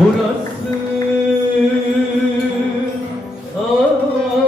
Burası Adana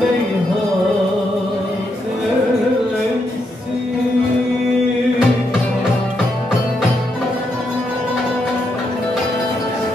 Meyhan sensin.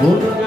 Burada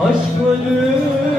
Aşk ölür.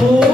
amor.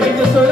Take the